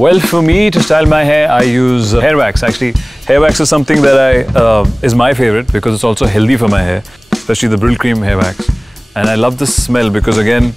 Well, for me to style my hair, I use uh, hair wax. Actually, hair wax is something that I uh, is my favorite because it's also healthy for my hair, especially the Brylcreem hair wax. And I love the smell because again,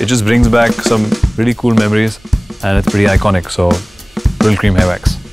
it just brings back some really cool memories and it's pretty iconic. So, Brylcreem hair wax.